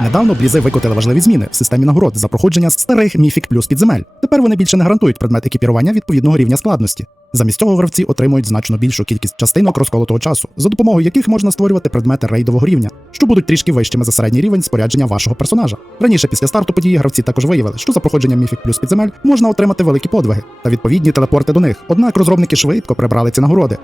Недавно блізи викотили важливі зміни в системі нагород за проходження старих міфік плюс підземель. Тепер вони більше не гарантують предмет екіпірування відповідного рівня складності. Замість цього гравці отримують значно більшу кількість частинок розколотого часу, за допомогою яких можна створювати предмети рейдового рівня, що будуть трішки вищими за середній рівень спорядження вашого персонажа. Раніше, після старту події, гравці також виявили, що за проходженням міфік плюс підземель можна отримати великі подвиги та відповідні телепорти до них. Однак розробники швидко прибрали ці нагороди,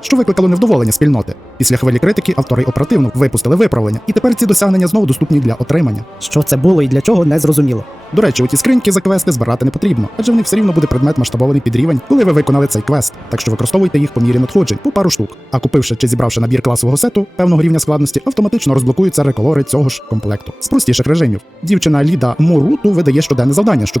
що викликало невдоволення спільноти. Після хвилі критики автори оперативно випустили виправлення, і тепер ці досягнення знову доступні для отримання. Що це було і для чого не зрозуміло. До речі, у ті скриньки за квести збирати не потрібно, адже в них все рівно буде предмет масштабований під рівень, коли ви виконали цей квест. Так що використовуйте їх по мірі надходжень по пару штук. А купивши чи зібравши набір класового сету певного рівня складності, автоматично розблокуються реколори цього ж комплекту з простіших режимів. Дівчина Ліда Муруту видає щоденне завдання, що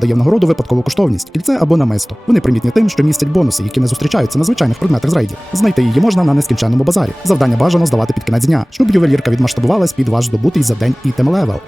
дає в нагороду випадкову коштовність, кільце або намисто. Вони примітні тим, що містять бонуси, які не зустрічаються на звичайних предметах з рейдів. Знайти її можна на нескінченному базарі. Завдання бажано здавати під кінець дня, щоб ювелірка відмасштабувалась під ваш здобутий за день ітем левел.